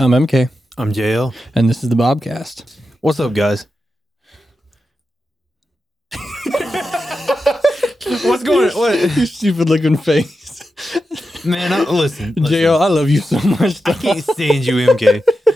I'm MK, I'm JL. and this is the Bobcast. What's up, guys? What's going on? What? Your stupid looking face. Man, I, listen. listen. JL, I love you so much. I can't stand you, MK.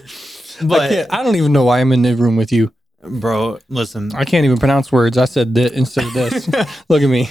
I, But, can't, I don't even know why I'm in the room with you. bro, listen. I can't even pronounce words. I said that instead of this. Look at me.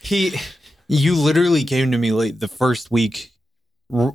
He, you literally came to me late the first week,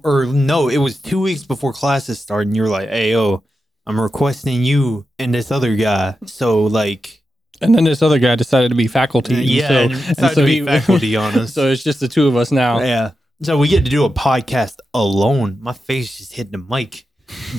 or, no, it was two weeks before classes started, and you're like, "Hey, yo, I'm requesting you and this other guy." So, like, And then this other guy decided to be faculty. and yeah, so, and and decided so to be he- faculty on us. so it's just the two of us now. Yeah. So we get to do a podcast alone. My face just hit the mic,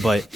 but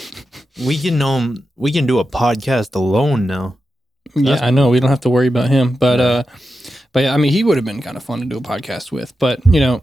we can um we can do a podcast alone now. Yeah, I know. We don't have to worry about him. But uh but yeah, I mean he would have been kind of fun to do a podcast with. But you know,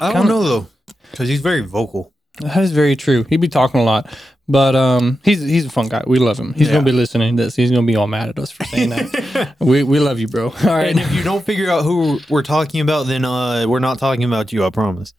I Kinda- don't know though, because he's very vocal. that is very true. He'd be talking a lot. But um he's he's a fun guy. We love him. He's Yeah. gonna be listening to this. He's gonna be all mad at us for saying that. we we love you, bro. All right. And if you don't figure out who we're talking about, then uh we're not talking about you. I promise.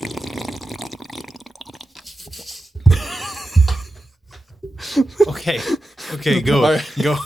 okay. Okay. Go. All right. Go.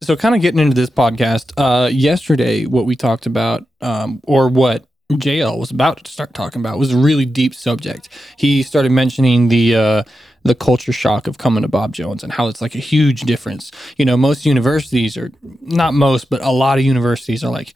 So kind of getting into this podcast, uh yesterday what we talked about, um, or what JL was about to start talking about was a really deep subject. He started mentioning the uh the culture shock of coming to Bob Jones and how it's like a huge difference. You know, most universities are not most, but a lot of universities are like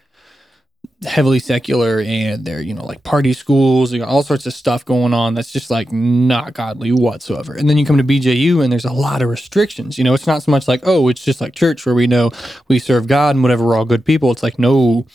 heavily secular and they're, you know, like party schools, you got all sorts of stuff going on that's just like not godly whatsoever. And then you come to BJU and there's a lot of restrictions. You know, it's not so much like, oh, it's just like church where we know we serve God and whatever, we're all good people. It's like, no,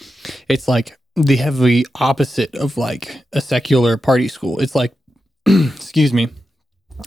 it's like the heavy opposite of like a secular party school. It's like, excuse me,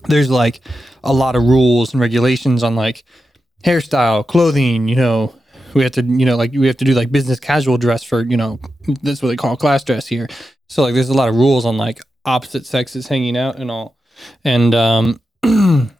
there's like a lot of rules and regulations on like hairstyle, clothing, you know, we have to, you know, like we have to do like business casual dress for, you know, that's what they call class dress here. So like there's a lot of rules on like opposite sexes hanging out and all. And um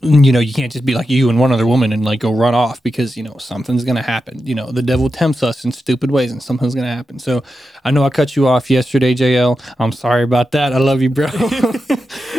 you know, you can't just be like you and one other woman and like go run off because, you know, something's going to happen. You know, the devil tempts us in stupid ways and something's going to happen. So I know I cut you off yesterday, JL. I'm sorry about that. I love you, bro.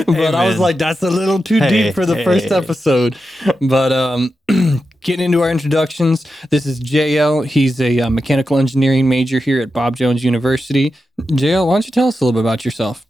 but I was like, that's a little too Hey, deep for the hey, first episode. But um, getting into our introductions, this is JL. He's a uh, mechanical engineering major here at Bob Jones University. JL, why don't you tell us a little bit about yourself?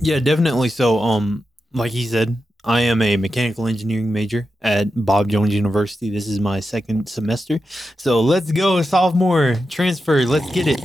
Yeah, definitely. So, um, like he said, I am a mechanical engineering major at Bob Jones University. This is my second semester. So let's go, sophomore transfer. Let's get it.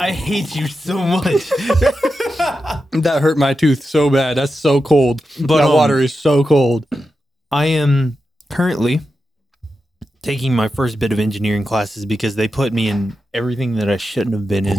I hate you so much. That hurt my tooth so bad. That's so cold. But, that um, water is so cold. I am currently taking my first bit of engineering classes because they put me in everything that I shouldn't have been in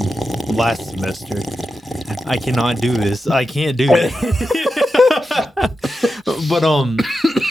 last semester. I cannot do this. I can't do it. but um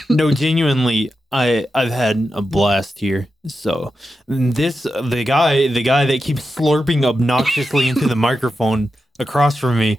no genuinely I I've had a blast here. So this the guy the guy that keeps slurping obnoxiously into the microphone across from me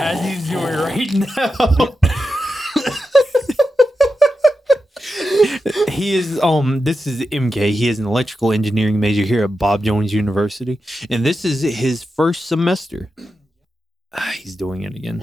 as he's doing right now. he is um this is MK. He is an electrical engineering major here at Bob Jones University and this is his first semester. Ah, he's doing it again.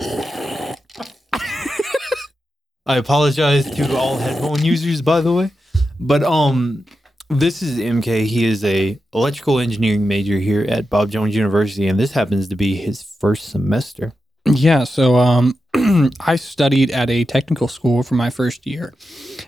I apologize to all headphone users by the way. But um this is MK. He is a electrical engineering major here at Bob Jones University and this happens to be his first semester. Yeah, so um, I studied at a technical school for my first year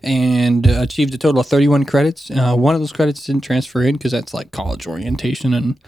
and achieved a total of 31 credits. Uh, one of those credits didn't transfer in because that's like college orientation, and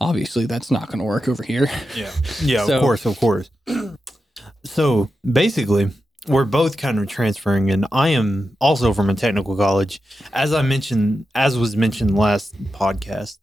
obviously that's not going to work over here. Yeah. Yeah, So- of course, of course. So basically, we're both kind of transferring, and I am also from a technical college. As I mentioned, as was mentioned last podcast,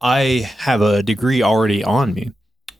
I have a degree already on me.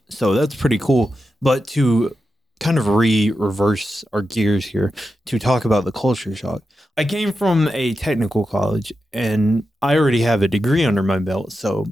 So that's pretty cool. But to kind of re reverse our gears here to talk about the culture shock. I came from a technical college and I already have a degree under my belt. So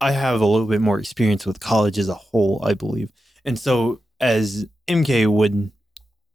I have a little bit more experience with college as a whole, I believe. And so, as MK would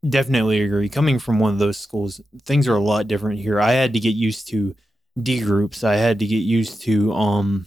definitely agree, coming from one of those schools, things are a lot different here. I had to get used to D groups. I had to get used to um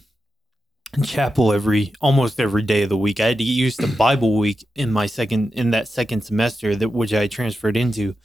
chapel every almost every day of the week. I had to get used to Bible week in my second in that second semester that which I transferred into.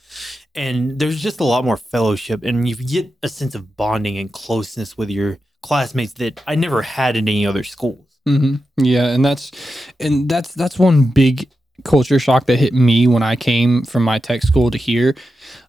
And there's just a lot more fellowship and you get a sense of bonding and closeness with your classmates that I never had in any other schools. hmm Yeah, and that's and that's that's one big culture shock that hit me when I came from my tech school to here.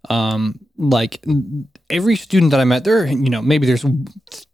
Um, like every student that I met, there, you know, maybe there's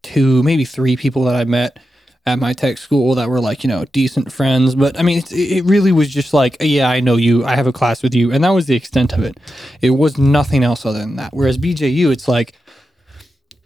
two, maybe three people that I met at my tech school that were like, you know, decent friends. But I mean, it, it really was just like, yeah, I know you, I have a class with you, and that was the extent of it. It was nothing else other than that. Whereas BJU, it's like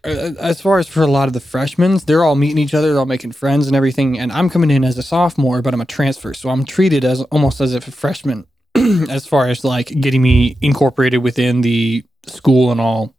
as far as for a lot of the freshmen, they're all meeting each other, they're all making friends and everything. And I'm coming in as a sophomore, but I'm a transfer, so I'm treated as almost as if a freshman, as far as like getting me incorporated within the school and all.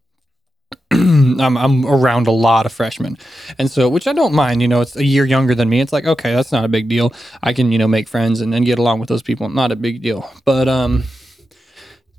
I'm I'm around a lot of freshmen, and so which I don't mind. You know, it's a year younger than me. It's like okay, that's not a big deal. I can you know make friends and, and get along with those people. Not a big deal. But um,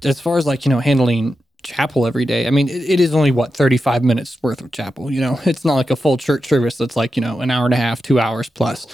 as far as like you know handling chapel every day. I mean, it, it is only what 35 minutes worth of chapel, you know. It's not like a full church service that's like, you know, an hour and a half, 2 hours plus.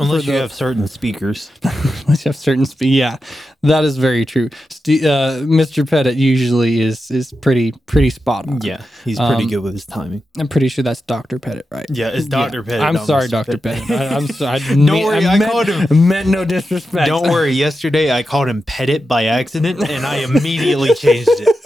Unless For you have certain speakers. Unless you have certain speed. Yeah. That is very true. St- uh, Mr. Pettit usually is is pretty pretty spot on. Yeah, he's pretty Um, good with his timing. I'm pretty sure that's Dr. Pettit, right? Yeah, it's Dr. Pettit. I'm sorry, Mr. Dr. Pettit. Pettit. I, I'm sorry. I, Don't worry, I meant, called him- meant no disrespect. Don't worry. Yesterday I called him Pettit by accident, and I immediately changed it.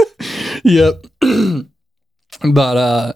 Yep. but uh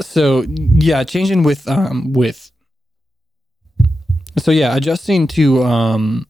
so yeah, changing with um with so yeah, adjusting to um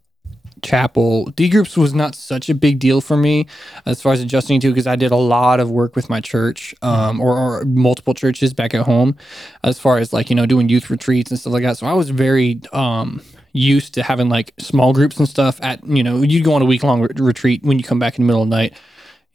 chapel D groups was not such a big deal for me as far as adjusting to because I did a lot of work with my church um or, or multiple churches back at home as far as like you know doing youth retreats and stuff like that so I was very um used to having like small groups and stuff at you know you'd go on a week long re- retreat when you come back in the middle of the night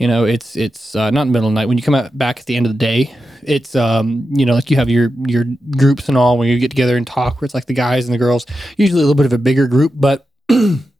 you know it's it's uh, not middle of the night. When you come out back at the end of the day it's um you know like you have your your groups and all when you get together and talk where it's like the guys and the girls usually a little bit of a bigger group but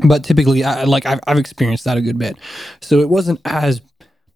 but typically I like I've, I've experienced that a good bit. So it wasn't as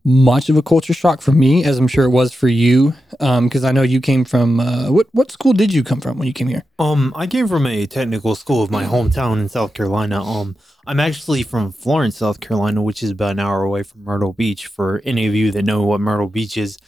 much of a culture shock for me as I'm sure it was for you because I know you came from uh, what what school did you come from when you came here? Um, I came from a technical school of my hometown in South Carolina. Um, I'm actually from Florence, South Carolina, which is about an hour away from Myrtle Beach. For any of you that know what Myrtle Beach is,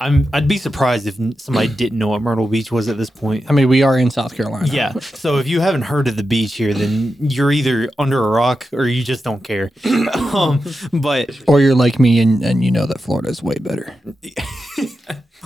I'm I'd be surprised if somebody didn't know what Myrtle Beach was at this point. I mean we are in South Carolina Yeah. So if you haven't heard of the beach here, then you're either under a rock or you just don't care. um, but or you're like me and, and you know that Florida is way better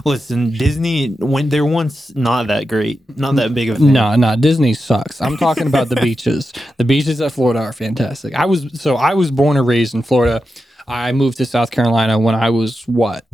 listen, Disney when they're once not that great, not that big of a. No, no, Disney sucks. I'm talking about the beaches. The beaches at Florida are fantastic. I was so I was born and raised in Florida. I moved to South Carolina when I was what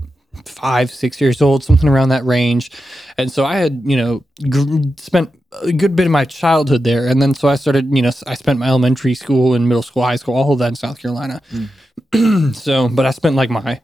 five, six years old, something around that range, and so I had you know gr- spent a good bit of my childhood there, and then so I started you know I spent my elementary school and middle school, high school, all of that in South Carolina. Mm. so, but I spent like my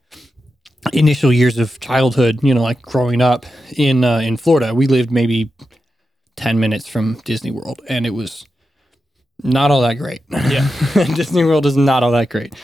initial years of childhood, you know, like growing up in uh, in Florida. We lived maybe 10 minutes from Disney World and it was not all that great. Yeah. Disney World is not all that great.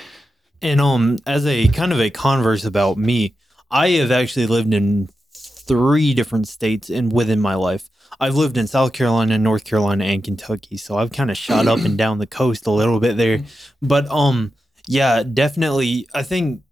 And um, as a kind of a converse about me, I have actually lived in three different states and within my life. I've lived in South Carolina, North Carolina, and Kentucky. So I've kind of shot up and down the coast a little bit there. But um, yeah, definitely. I think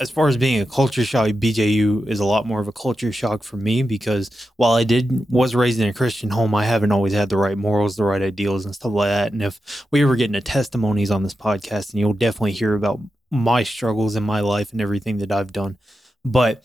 as far as being a culture shock, BJU is a lot more of a culture shock for me because while I did was raised in a Christian home, I haven't always had the right morals, the right ideals, and stuff like that. And if we were getting into testimonies on this podcast, and you'll definitely hear about my struggles in my life and everything that I've done. But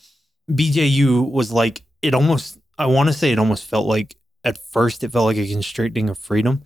BJU was like it almost. I want to say it almost felt like at first it felt like a constricting of freedom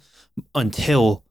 until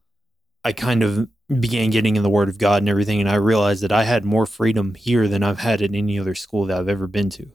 I kind of began getting in the Word of God and everything, and I realized that I had more freedom here than I've had at any other school that I've ever been to.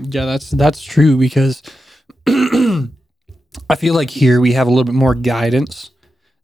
Yeah, that's that's true because I feel like here we have a little bit more guidance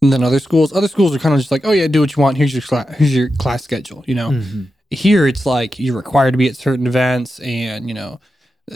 than other schools. Other schools are kind of just like, "Oh yeah, do what you want. Here's your class, here's your class schedule," you know. Mm-hmm. here it's like you're required to be at certain events and you know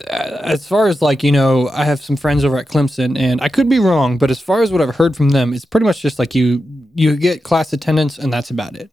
as far as like you know i have some friends over at clemson and i could be wrong but as far as what i've heard from them it's pretty much just like you you get class attendance and that's about it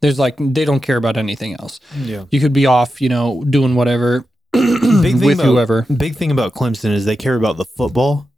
there's like they don't care about anything else Yeah. you could be off you know doing whatever Big thing with about- whoever. Big thing about Clemson is they care about the football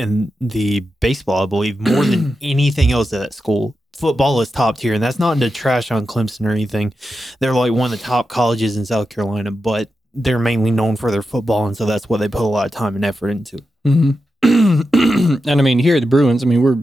and the baseball, I believe, more than anything else at that school. Football is top tier, and that's not to trash on Clemson or anything. They're like one of the top colleges in South Carolina, but they're mainly known for their football, and so that's what they put a lot of time and effort into. hmm and I mean, here at the Bruins, I mean, we're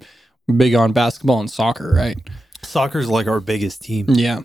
big on basketball and soccer, right? Soccer's like our biggest team. Yeah,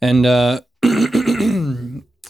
and uh,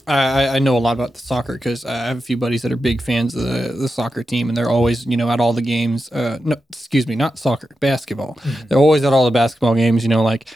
I, I know a lot about the soccer because I have a few buddies that are big fans of the, the soccer team, and they're always, you know, at all the games. Uh, no, excuse me, not soccer, basketball. They're always at all the basketball games. You know, like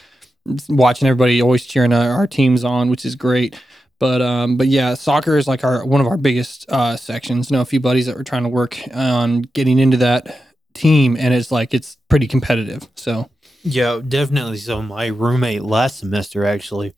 watching everybody always cheering our, our teams on, which is great. But um, but yeah, soccer is like our one of our biggest uh, sections. know a few buddies that were trying to work on getting into that team, and it's like it's pretty competitive. So Yeah, definitely. So my roommate last semester actually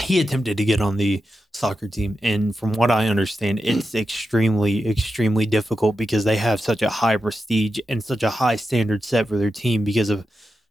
he attempted to get on the soccer team and from what I understand it's extremely extremely difficult because they have such a high prestige and such a high standard set for their team because of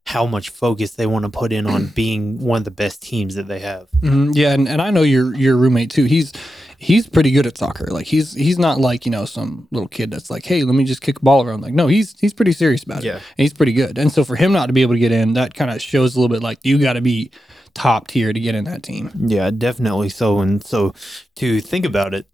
how much focus they want to put in on being one of the best teams that they have. Mhm, yeah, and, and I know your your roommate too. He's he's pretty good at soccer. Like he's he's not like you know some little kid that's like, hey, let me just kick a ball around. Like no, he's he's pretty serious about it. Yeah. and he's pretty good. And so for him not to be able to get in, that kind of shows a little bit like you got to be top tier to get in that team. Yeah, definitely so. And so to think about it,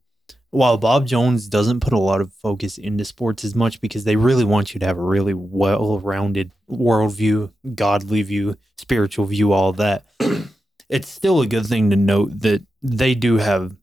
while Bob Jones doesn't put a lot of focus into sports as much because they really want you to have a really well rounded worldview, godly view, spiritual view, all that, it's still a good thing to note that they do have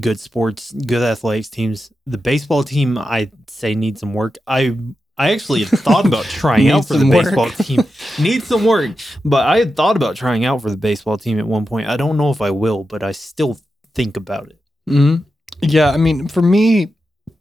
good sports, good athletics teams. The baseball team, I'd say, needs some work. I I actually had thought about trying out for the work. baseball team. Needs some work. But I had thought about trying out for the baseball team at one point. I don't know if I will, but I still think about it. hmm Yeah, I mean, for me,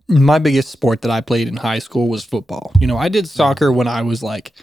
my biggest sport that I played in high school was football. You know, I did soccer when I was like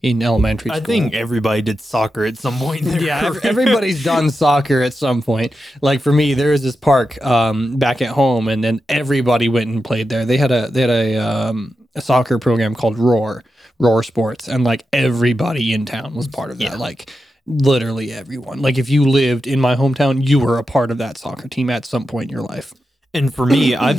in elementary school. I think everybody did soccer at some point. yeah, everybody's done soccer at some point. Like for me, there was this park um, back at home, and then everybody went and played there. They had a they had a um, a soccer program called Roar Roar Sports, and like everybody in town was part of that. Yeah. Like literally everyone. Like if you lived in my hometown, you were a part of that soccer team at some point in your life. And for me, I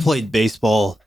played baseball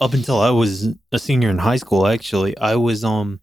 up until I was a senior in high school. Actually, I was um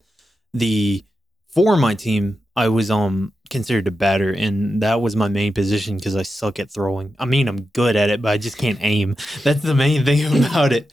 the for my team. I was um considered a batter, and that was my main position because I suck at throwing. I mean, I'm good at it, but I just can't aim. That's the main thing about it.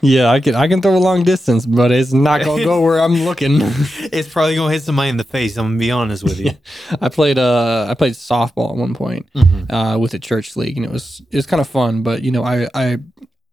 Yeah, I can I can throw a long distance, but it's not gonna go where I'm looking. It's probably gonna hit somebody in the face. I'm gonna be honest with you. I played uh I played softball at one point. Mhm. uh, with a church league, and it was it was kind of fun. But you know, I I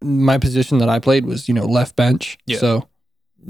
my position that I played was you know left bench. Yeah. So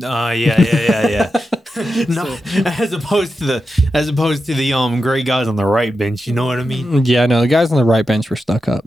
Uh, yeah, yeah, yeah, yeah. no, as opposed to the as opposed to the um great guys on the right bench. You know what I mean? yeah, no, the guys on the right bench were stuck up.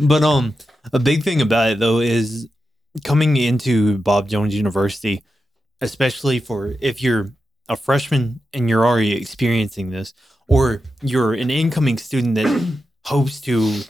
but um, a big thing about it though is coming into Bob Jones University, especially for if you're a freshman and you're already experiencing this, or you're an incoming student that hopes to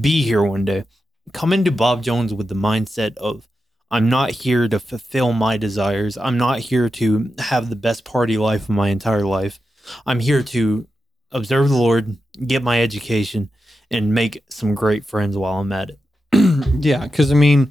be here one day. Come into Bob Jones with the mindset of I'm not here to fulfill my desires. I'm not here to have the best party life of my entire life. I'm here to observe the Lord, get my education, and make some great friends while I'm at it. yeah, because I mean,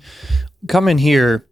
come in here,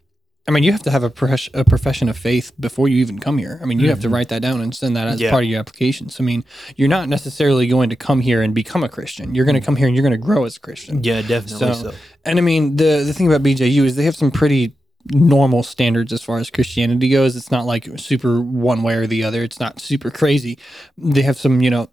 I mean, you have to have a, profes- a profession of faith before you even come here. I mean, you have to Mhm. write that down and send that as Yeah. part of your application. So I mean, you're not necessarily going to come here and become a Christian. You're going to come here and you're going to grow as a Christian. Yeah, definitely So- so. And I mean, the the thing about BJU is they have some pretty normal standards as far as Christianity goes. It's not like super one way or the other. It's not super crazy. They have some, you know,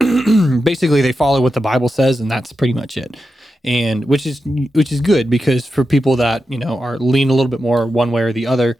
basically they follow what the Bible says, and that's pretty much it. And which is which is good because for people that you know are lean a little bit more one way or the other,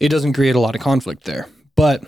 it doesn't create a lot of conflict there. But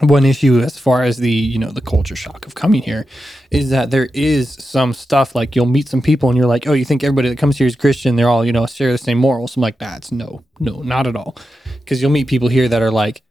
one issue as far as the you know the culture shock of coming here is that there is some stuff like you'll meet some people and you're like oh you think everybody that comes here is christian? They're all you know share the same morals. I'm like that's no no not at all. Because you'll meet people here that are like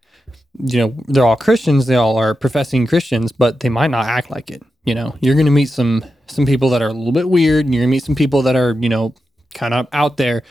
you know they're all christians they all are professing christians but they might not act like it you know? You're gonna meet some some people that are a little bit weird and you're gonna meet some people that are you know kind of out there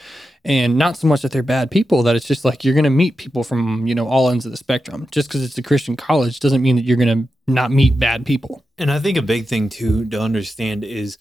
and not so much that they're bad people that it's just like you're going to meet people from you know all ends of the spectrum just because it's a christian college doesn't mean that you're going to not meet bad people And I think a big thing too to understand is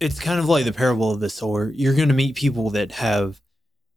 it's kind of like the parable of the sower. You're going to meet people that have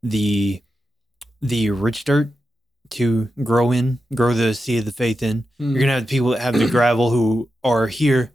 the the rich dirt to grow in, grow the seed of the faith in. You're mm. going to have people that have the gravel who are here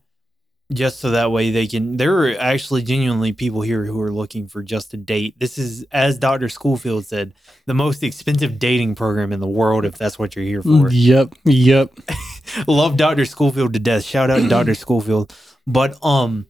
just so that way they can. There are actually genuinely people here who are looking for just a date. This is, as Dr. Schoolfield said, the most expensive dating program in the world, if that's what you're here for. Yep. Yep. Love Dr. Schoolfield to death. Shout out Dr. Schoolfield. But um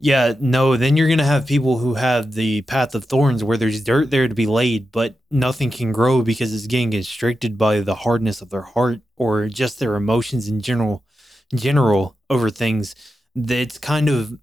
yeah, no, then you're gonna have people who have the path of thorns where there's dirt there to be laid, but nothing can grow because it's getting constricted by the hardness of their heart or just their emotions in general general over things. That's kind of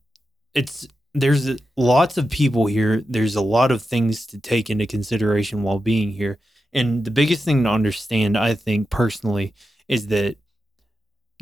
it's there's lots of people here. There's a lot of things to take into consideration while being here. And the biggest thing to understand, I think personally, is that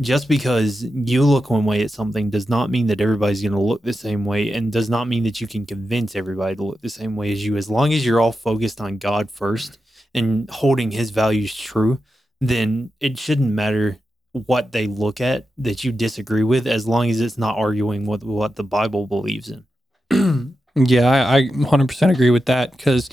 just because you look one way at something does not mean that everybody's going to look the same way and does not mean that you can convince everybody to look the same way as you as long as you're all focused on god first and holding his values true then it shouldn't matter what they look at that you disagree with as long as it's not arguing with what the bible believes in yeah, I, I 100% agree with that because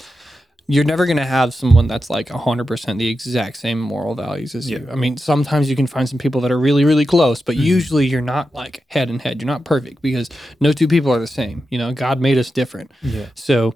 you're never going to have someone that's like 100% the exact same moral values as you. I mean, sometimes you can find some people that are really, really close, but Mhm. usually you're not like head and head. You're not perfect because no two people are the same. You know, God made us different. yeah So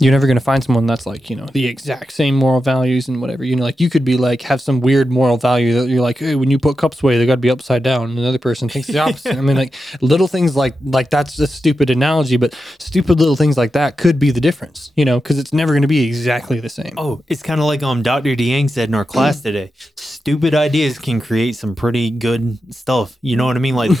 you're never going to find someone that's like, you know, the exact same moral values and whatever. You know, like you could be like, have some weird moral value that you're like, hey, when you put cups away, they got to be upside down. And another person thinks the opposite. I mean, like little things like, like that's a stupid analogy, but stupid little things like that could be the difference, you know, because it's never going to be exactly the same. Oh, it's kind of like um Dr. Diang said in our class today. Stupid ideas can create some pretty good stuff. You know what I mean? Like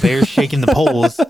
bears shaking the poles.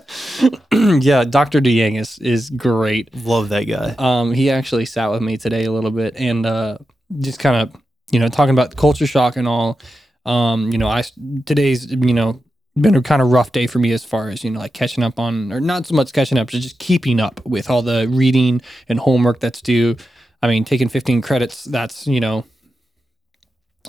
yeah. Dr. DeYang is, is great. Love that guy. Um, he actually sat with me today a little bit and uh, just kind of, you know, talking about culture shock and all. Um, you know, I today's, you know, been a kind of rough day for me as far as you know, like catching up on, or not so much catching up, just keeping up with all the reading and homework that's due. I mean, taking 15 credits, that's you know,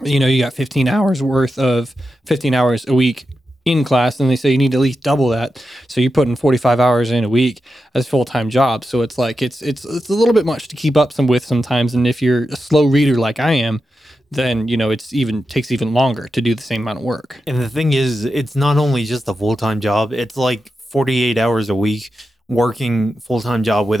you know, you got 15 hours worth of 15 hours a week in class, and they say you need at least double that. So you're putting 45 hours in a week as full time job. So it's like it's it's it's a little bit much to keep up some with sometimes. And if you're a slow reader like I am, then you know it's even takes even longer to do the same amount of work. And the thing is, it's not only just a full time job, it's like 48 hours a week working full time job with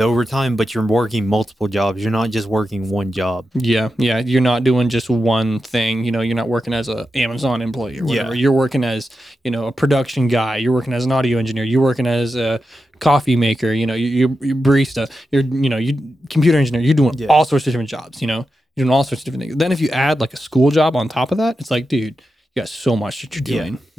overtime, but you're working multiple jobs. You're not just working one job. Yeah, yeah. You're not doing just one thing. You know, you're not working as a Amazon employee or whatever. Yeah. You're working as you know a production guy. You're working as an audio engineer. You're working as a coffee maker. You know, you, you, barista. You're you know you computer engineer. You're doing Yeah. all sorts of different jobs. You know, you're doing all sorts of different things. Then if you add like a school job on top of that, it's like, dude, you got so much that you're doing.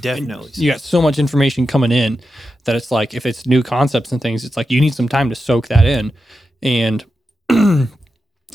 definitely. You got so much information coming in that it's like if it's new concepts and things, it's like you need some time to soak that in, and and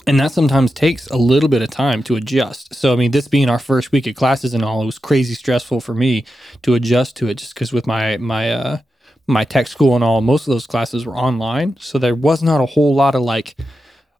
that sometimes takes a little bit of time to adjust. So I mean, this being our first week of classes and all, it was crazy stressful for me to adjust to it, just because with my my uh my tech school and all, most of those classes were online, so there was not a whole lot of like.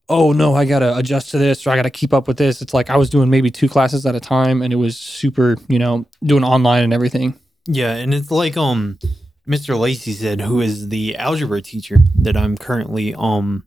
Oh no, I gotta adjust to this or I gotta keep up with this. It's like I was doing maybe two classes at a time and it was super, you know, doing online and everything. Yeah, and it's like um Mr. Lacey said, who is the algebra teacher that I'm currently um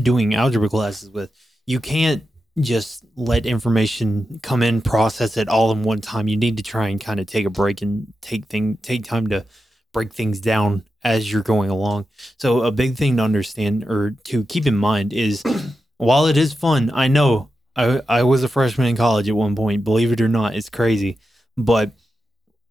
doing algebra classes with. You can't just let information come in, process it all in one time. You need to try and kind of take a break and take thing take time to break things down as you're going along. So a big thing to understand or to keep in mind is while it is fun, I know I I was a freshman in college at one point, believe it or not, it's crazy. But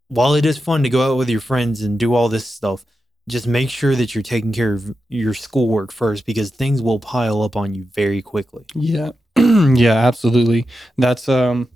while it is fun to go out with your friends and do all this stuff, just make sure that you're taking care of your schoolwork first because things will pile up on you very quickly. Yeah. yeah, absolutely. That's um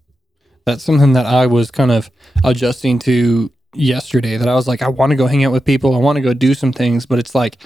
that's something that I was kind of adjusting to yesterday that I was like I want to go hang out with people. I want to go do some things, but it's like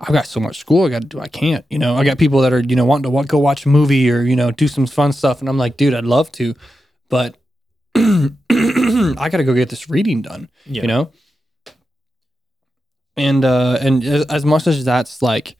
I've got so much school I got to do. I can't, you know. I got people that are, you know, wanting to go watch a movie or, you know, do some fun stuff and I'm like, dude, I'd love to, but I got to go get this reading done Yeah. you know and uh and as, as much as that's like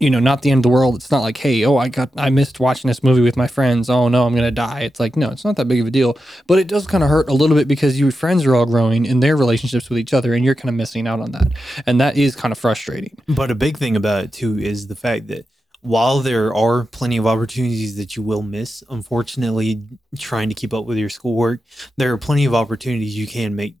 you know, not the end of the world. It's not like, hey, oh, I got, I missed watching this movie with my friends. Oh no, I'm gonna die. It's like, no, it's not that big of a deal. But it does kind of hurt a little bit because your friends are all growing in their relationships with each other, and you're kind of missing out on that, and that is kind of frustrating. But a big thing about it too is the fact that while there are plenty of opportunities that you will miss, unfortunately, trying to keep up with your schoolwork, there are plenty of opportunities you can make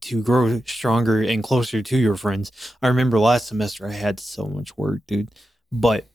to grow stronger and closer to your friends. I remember last semester I had so much work, dude, but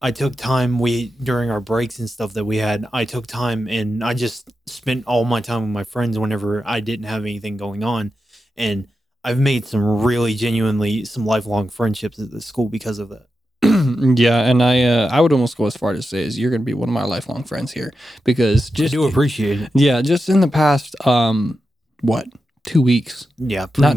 I took time we during our breaks and stuff that we had. I took time and I just spent all my time with my friends whenever I didn't have anything going on, and I've made some really genuinely some lifelong friendships at the school because of that. yeah, and I uh, I would almost go as far to say is you're going to be one of my lifelong friends here because I just do appreciate it. yeah, just in the past um what two weeks, Yeah, pretty not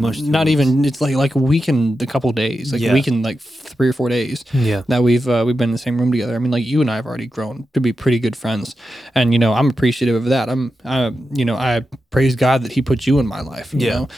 much. not weeks. even it's like like a week and a couple days, like Yeah. a week and like three or four days Yeah. that we've uh, we've been in the same room together. I mean, like you and I have already grown to be pretty good friends, and you know I'm appreciative of that. I'm I you know I praise God that He put you in my life. You Yeah. know?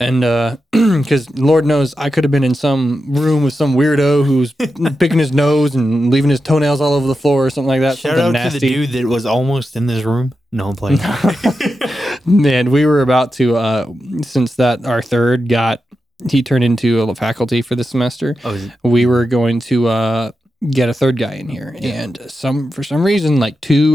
And because Lord knows I could have been in some room with some weirdo who's picking his nose and leaving his toenails all over the floor or something like that. Shout out to the dude that was almost in this room. No, I'm playing. Man, we were about to uh since that our third got he turned into a faculty for the semester. oh, We were going to uh get a third guy in here and some for some reason like 2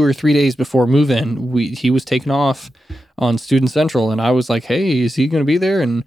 or 3 days before move in, we he was taken off on student central and I was like, "Hey, is he going to be there?" and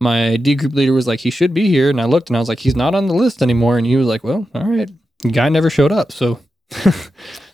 my D group leader was like, "He should be here." And I looked and I was like, "He's not on the list anymore." And he was like, "Well, all right." The guy never showed up, so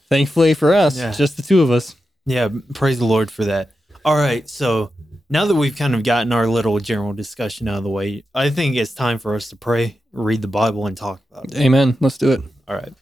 thankfully for us, Yeah. just the two of us. yeah, praise the Lord for that. All right, so now that we've kind of gotten our little general discussion out of the way, I think it's time for us to pray, read the Bible, and talk about it. Amen. Let's do it. All right.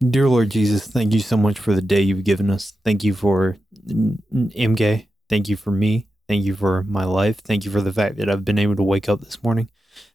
Dear Lord Jesus, thank you so much for the day you've given us. Thank you for MK. Thank you for me. Thank you for my life. Thank you for the fact that I've been able to wake up this morning.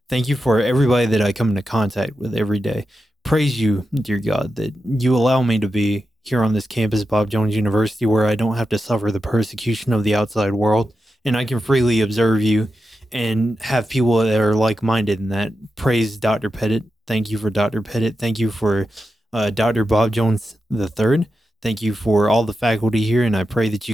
Thank you for everybody that I come into contact with every day. Praise you, dear God, that you allow me to be here on this campus, Bob Jones University, where I don't have to suffer the persecution of the outside world and I can freely observe you and have people that are like minded in that. Praise Dr. Pettit. Thank you for Dr. Pettit. Thank you for uh, Dr. Bob Jones III. Thank you for all the faculty here, and I pray that you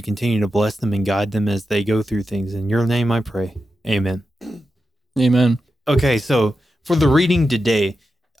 continue to bless them and guide them as they go through things. In your name I pray. Amen. Amen. Okay, so for the reading today,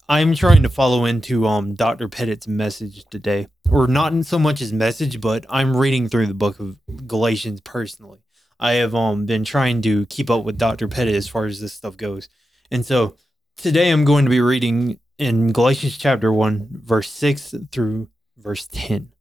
I'm trying to follow into um Dr. Pettit's message today. Or not in so much his message, but I'm reading through the book of Galatians personally. I have um been trying to keep up with Dr. Pettit as far as this stuff goes. And so today I'm going to be reading in Galatians chapter 1, verse 6 through verse 10.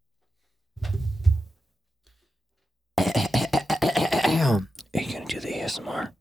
Are you gonna do the ASMR?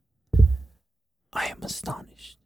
I am astonished.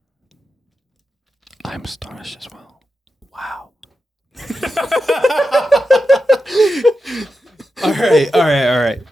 I'm astonished as well. Wow. all right, all right, all right.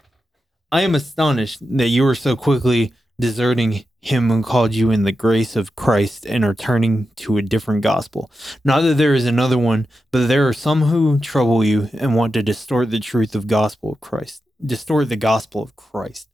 I am astonished that you were so quickly deserting him who called you in the grace of Christ and are turning to a different gospel. Not that there is another one, but there are some who trouble you and want to distort the truth of gospel of Christ. Distort the gospel of Christ.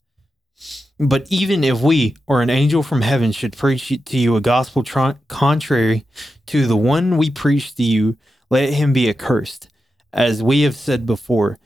But even if we or an angel from heaven should preach to you a gospel tr- contrary to the one we preach to you, let him be accursed. As we have said before,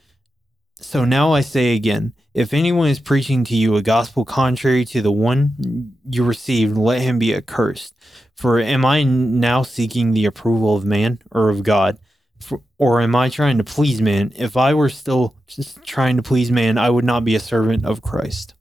so now I say again if anyone is preaching to you a gospel contrary to the one you received, let him be accursed. For am I now seeking the approval of man or of God? For, or am I trying to please man? If I were still just trying to please man, I would not be a servant of Christ.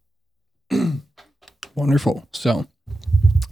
Wonderful. So,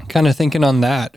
kind of thinking on that,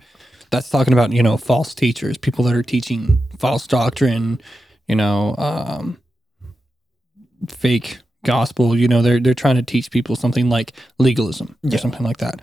that's talking about, you know, false teachers, people that are teaching false doctrine, you know, um, fake gospel, you know, they're, they're trying to teach people something like legalism or something like that,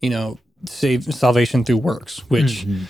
you know, save salvation through works, which Mhm.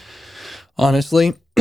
honestly,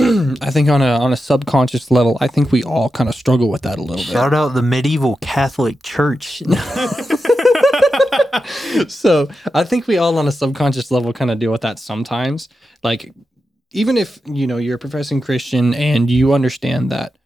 I think on a, on a subconscious level, I think we all kind of struggle with that a little bit. Shout out the medieval Catholic Church. so I think we all on a subconscious level kind of deal with that sometimes. Like even if you know you're a professing Christian and you understand that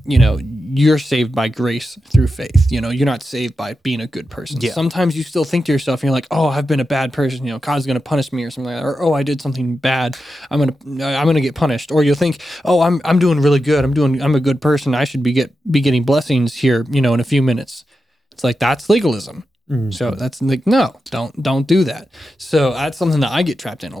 you know, you're saved by grace through faith. You know, you're not saved by being a good person. Yeah. Sometimes you still think to yourself, you're like, oh, I've been a bad person. You know, God's going to punish me or something like that. Or, oh, I did something bad. I'm going to, I'm going to get punished. Or you'll think, oh, I'm, I'm doing really good. I'm doing, I'm a good person. I should be get, be getting blessings here, you know, in a few minutes. It's like, that's legalism. Mm. So that's like no, don't don't do that. So that's something that I get trapped in a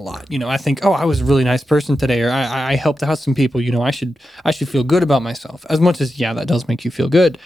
lot. You know, I think, oh, I was a really nice person today, or I, I helped out some people. You know, I should I should feel good about myself. As much as yeah, that does make you feel good,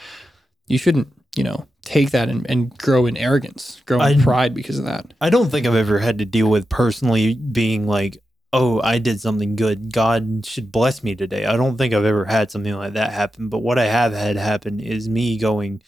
you shouldn't you know take that and, and grow in arrogance, grow in I- pride because of that. I don't think I've ever had to deal with personally being like, oh, I did something good. God should bless me today. I don't think I've ever had something like that happen. But what I have had happen is me going,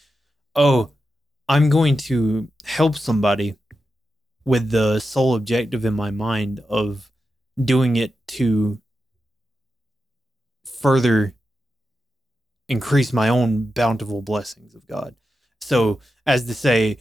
oh, I'm going to help somebody with the sole objective in my mind of doing it to further increase my own bountiful blessings of God. So, as to say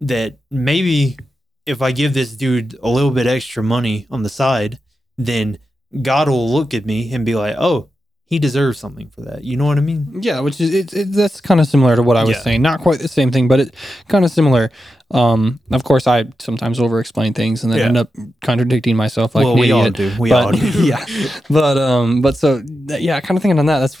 that maybe if I give this dude a little bit extra money on the side, then God will look at me and be like, "Oh, he deserves something for that." You know what I mean? Yeah, which is it, it, that's kind of similar to what I was Yeah. saying. Not quite the same thing, but it kind of similar. Um, of course, I sometimes over-explain things and then Yeah. end up contradicting myself like well, we all do. We but all do. yeah, but um, but so yeah, kind of thinking on that. That's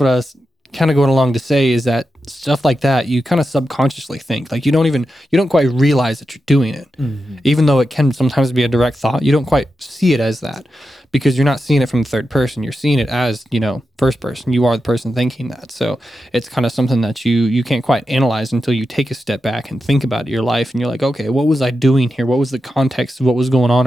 what I was kind of going along to say is that stuff like that you kind of subconsciously think like you don't even you don't quite realize that you're doing it, Mhm. even though it can sometimes be a direct thought. You don't quite see it as that because you're not seeing it from third person. You're seeing it as you know first person. You are the person thinking that. So it's kind of something that you you can't quite analyze until you take a step back and think about your life and you're like okay what was i doing here what was the context of what was going on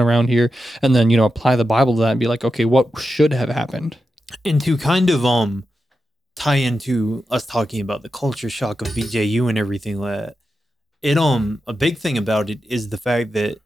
around here and then you know apply the bible to that and be like okay what should have happened and to kind of um tie into us talking about the culture shock of BJU and everything like that, it um a big thing about it is the fact that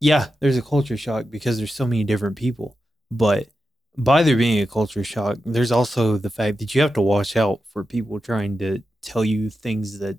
yeah, there's a culture shock because there's so many different people, but by there being a culture shock, there's also the fact that you have to watch out for people trying to tell you things that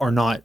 are not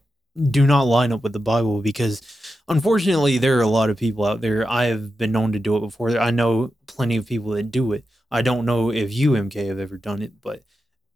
do not line up with the Bible because unfortunately there are a lot of people out there. I have been known to do it before. I know plenty of people that do it. I don't know if you MK have ever done it, but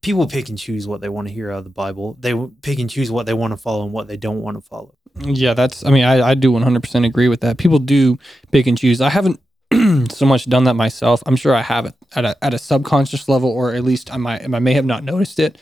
people pick and choose what they want to hear out of the Bible. They pick and choose what they want to follow and what they don't want to follow. yeah that's i mean i, I do 100% agree with that people do pick and choose i haven't so much done that myself i'm sure i have it at a, at a subconscious level or at least i might i may have not noticed it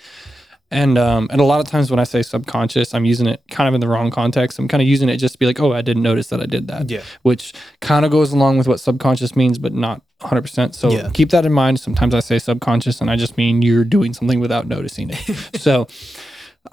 and um and a lot of times when i say subconscious i'm using it kind of in the wrong context i'm kind of using it just to be like oh i didn't notice that i did that Yeah. which kind of goes along with what subconscious means, but not 100%. So Yeah. keep that in mind. Sometimes I say subconscious and I just mean you're doing something without noticing it. so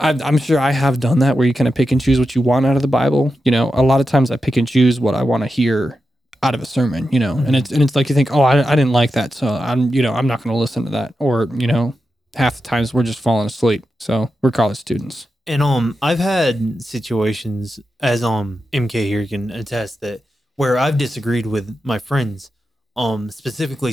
I, I'm sure I have done that where you kind of pick and choose what you want out of the Bible. You know, a lot of times I pick and choose what I want to hear out of a sermon, you know, and it's, and it's like you think, oh, I, I didn't like that. So I'm, you know, I'm not going to listen to that. Or, you know, half the times we're just falling asleep. So we're college students. And um, I've had situations as um MK here can attest that where I've disagreed with my friends, um, specifically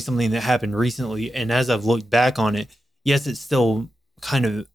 something that happened recently, and as I've looked back on it, yes, it still kind of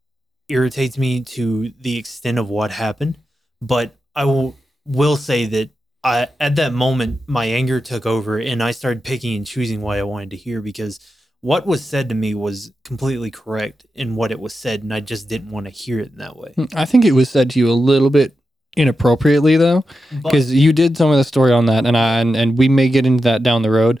irritates me to the extent of what happened, but I will will say that I at that moment my anger took over and I started picking and choosing what I wanted to hear because what was said to me was completely correct in what it was said, and I just didn't want to hear it in that way. I think it was said to you a little bit inappropriately though. Because you did some of the story on that and I and, and we may get into that down the road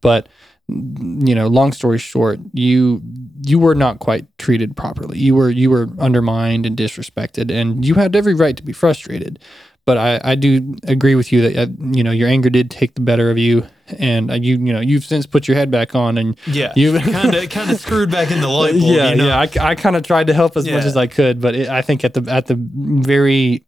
but you know long story short you you were not quite treated properly you were you were undermined and disrespected and you had every right to be frustrated but I, I do agree with you that uh, you know your anger did take the better of you and uh, you you know you've since put your head back on and Yeah, You- kind of kind of screwed back in the light bulb. yeah you know? yeah I, I kind of tried to help as much as I could but it, I think at the at the very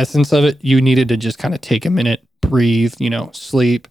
essence of it you needed to just kind of take a minute breathe you know sleep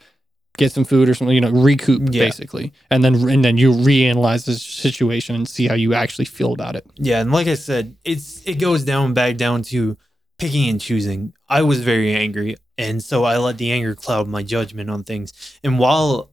get some food or something you know recoup Yeah. basically and then and then you reanalyze the situation and see how you actually feel about it yeah. And like I said, it's it goes down back down to picking and choosing. I was very angry, and so I let the anger cloud my judgment on things. And while,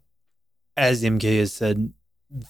as MK has said,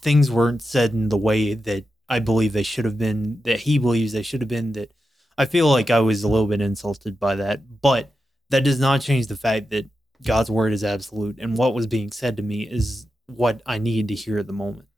things weren't said in the way that I believe they should have been, that he believes they should have been, that I feel like I was a little bit insulted by that. But that does not change the fact that God's word is absolute, and what was being said to me is what I needed to hear at the moment.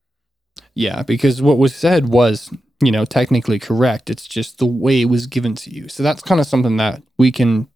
Yeah, because what was said was, you know, technically correct. It's just the way it was given to you. So that's kind of something that we can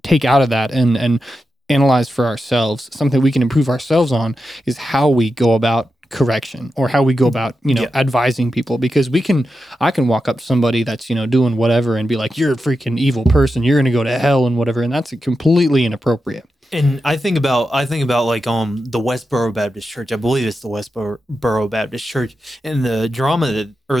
take out of that and and analyze for ourselves. Something we can improve ourselves on is how we go about correction or how we go about, you know, Yeah. advising people because we can I can walk up to somebody that's, you know, doing whatever and be like, "You're a freaking evil person. You're going to go to hell and whatever." And that's completely inappropriate. And I think about I think about like um the Westboro Baptist Church. I believe it's the Westboro Baptist Church and the drama that or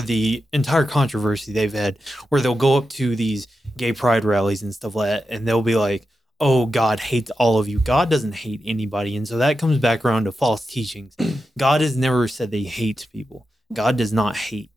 the entire controversy they've had where they'll go up to these gay pride rallies and stuff like that and they'll be like, "Oh, God hates all of you." God doesn't hate anybody. And so that comes back around to false teachings. God has never said that he hates people. God does not hate.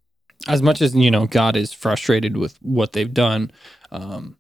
as much as you know god is frustrated with what they've done um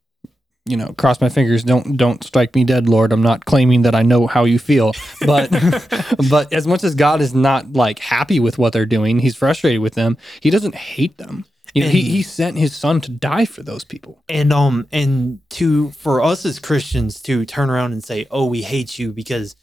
you know cross my fingers don't don't strike me dead lord i'm not claiming that i know how you feel but but as much as god is not like happy with what they're doing he's frustrated with them he doesn't hate them you know, he, he sent his son to die for those people. And um and to for us as christians to turn around and say oh we hate you because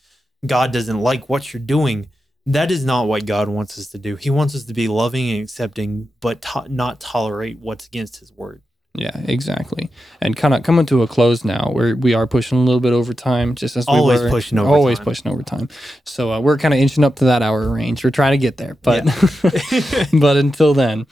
god doesn't like what you're doing that is not what god wants us to do. He wants us to be loving and accepting but to- not tolerate what's against his word yeah exactly and kind of coming to a close now where we are pushing a little bit over time just as we Always were pushing over always time. pushing over time so uh, we're kind of inching up to that hour range we're trying to get there but but until then,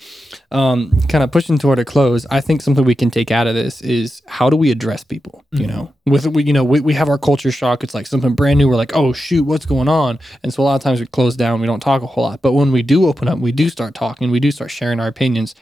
um, kind of pushing toward a close, I think something we can take out of this is how do we address people? You Mm-hmm. know, with we, you know, we, we have our culture shock. It's like something brand new. We're like, oh shoot, what's going on? And so a lot of times we close down. We don't talk a whole lot. But when we do open up, we do start talking. We do start sharing our opinions.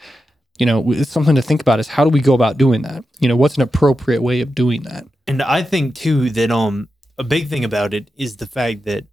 You know, it's something to think about. Is how do we go about doing that? You know, what's an appropriate way of doing that? and i think too that um a big thing about it is the fact that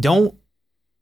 don't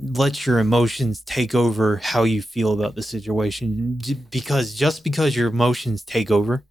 let your emotions take over how you feel about the situation because just because your emotions take over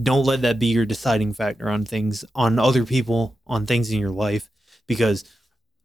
don't let that be your deciding factor on things on other people on things in your life because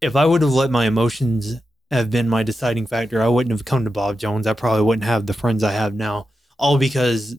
if i would have let my emotions have been my deciding factor i wouldn't have come to bob jones i probably wouldn't have the friends i have now all because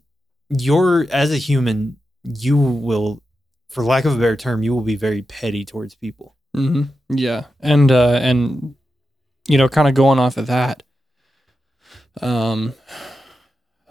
you're as a human you will for lack of a better term you will be very petty towards people hmm Yeah, and uh, and you know, kind of going off of that. Um,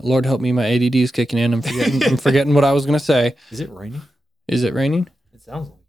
Lord help me, my ADD is kicking in. I'm forgetting. I'm forgetting what I was gonna say. is it raining Is it raining? it sounds like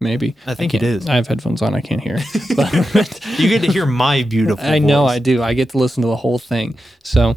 Maybe. I think it can't- I have headphones on. I can't hear. you get to hear my beautiful I know voice. I do. I get to listen to the whole thing. So,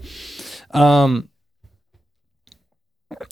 um,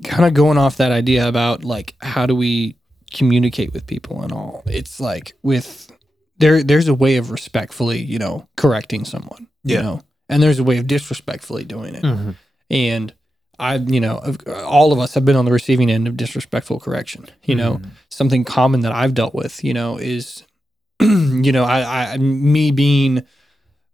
kind of going off that idea about like how do we communicate with people and all. It's like with there there's a way of respectfully, you know, correcting someone. You Yeah. know, and there's a way of disrespectfully doing it. Mhm. And I, you know, all of us have been on the receiving end of disrespectful correction. You know, Mhm. something common that I've dealt with, you know, is, you know, I, I, me being,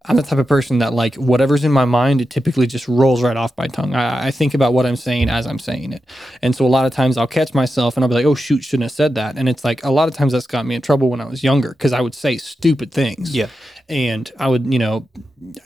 I'm the type of person that like whatever's in my mind, it typically just rolls right off my tongue. I, I think about what I'm saying as I'm saying it. And so a lot of times I'll catch myself and I'll be like, oh, shoot, shouldn't have said that. And it's like a lot of times that's got me in trouble when I was younger because I would say stupid things yeah and I would, you know,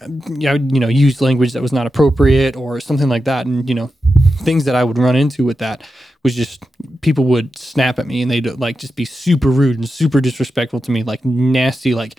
I would, you know, use language that was not appropriate or something like that. And, you know, things that I would run into with that was just people would snap at me and they'd like just be super rude and super disrespectful to me, like nasty, like,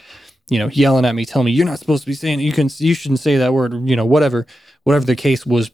you know, yelling at me, telling me you're not supposed to be saying you can you shouldn't say that word, you know, whatever, whatever the case was,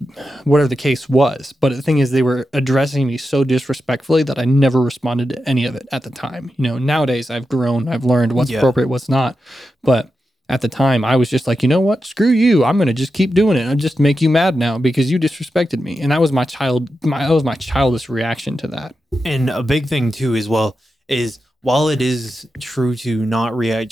whatever the case was. But the thing is, they were addressing me so disrespectfully that I never responded to any of it at the time. You know, nowadays I've grown, I've learned what's Yeah. appropriate, what's not. But at the time, I was just like, you know what? Screw you. I'm gonna just keep doing it. I'll just make you mad now because you disrespected me. And that was my child. My that was my childish reaction to that. And a big thing too, as well, is while it is true to not react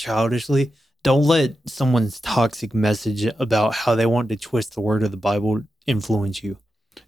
childishly, don't let someone's toxic message about how they want to twist the word of the Bible influence you.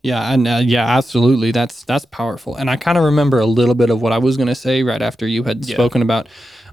Yeah, and uh, yeah, absolutely. That's that's powerful. And I kind of remember a little bit of what I was gonna say right after you had Yeah. spoken about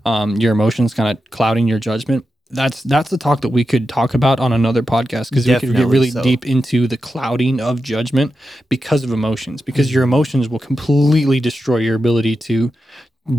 um, your emotions kind of clouding your judgment. That's that's the talk that we could talk about on another podcast because we could get really so. deep into the clouding of judgment because of emotions. Because your emotions will completely destroy your ability to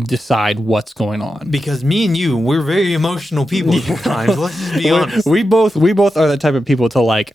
decide what's going on. Because me and you, we're very emotional people at times. Let's just be honest. We both we both are the type of people to like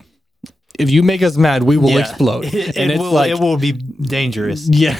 if you make us mad, we will Yeah. explode. It, and it it's will, like it will be dangerous. yeah.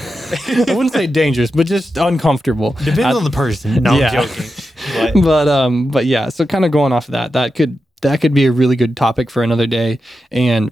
I wouldn't say dangerous, but just uncomfortable. Depends on the person. No, Yeah. I'm joking. But but um but yeah, so kind of going off of that, that could that could be a really good topic for another day. And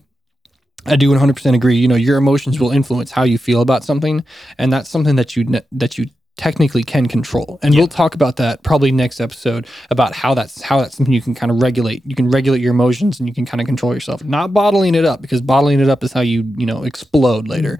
I do 100% agree. You know, your emotions will influence how you feel about something, and that's something that you that you technically can control. And we'll talk about that probably next episode about how that's how that's something you can kind of regulate. You can regulate your emotions and you can kind of control yourself. Not bottling it up because bottling it up is how you, you know, explode later.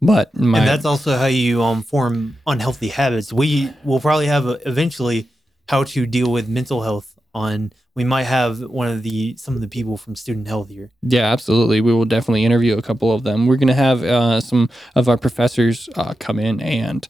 But my and that's also how you um form unhealthy habits. We will probably have a, eventually how to deal with mental health on. We might have one of the some of the people from student health here. Yeah, absolutely. We will definitely interview a couple of them. We're going to have uh, some of our professors uh, come in and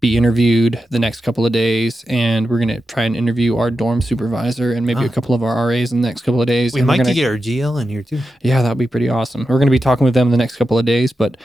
be interviewed the next couple of days, and we're going to try and interview our dorm supervisor and maybe a Ah. couple of our RAs in the next couple of days. We might gonna, get our GL in here too. yeah, that'd be pretty awesome. We're going to be talking with them in the next couple of days, but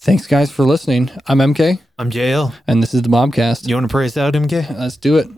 thanks guys for listening. I'm MK, I'm JL. and this is the Bobcast. You want to pray us out, MK? Let's do it.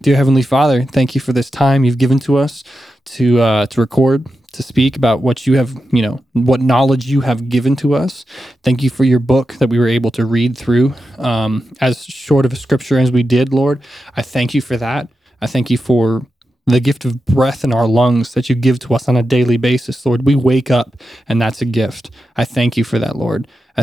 Dear Heavenly Father, thank you for this time you've given to us to uh, to record, to speak about what you have, you know, what knowledge you have given to us. Thank you for your book that we were able to read through, um, as short of a scripture as we did, Lord. I thank you for that. I thank you for the gift of breath in our lungs that you give to us on a daily basis, Lord. We wake up and that's a gift. I thank you for that, Lord. I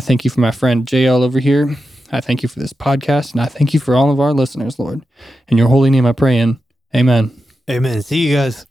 thank you for my friend JL over here. I thank you for this podcast and I thank you for all of our listeners, Lord. In your holy name I pray in. Amen. Amen. See you guys.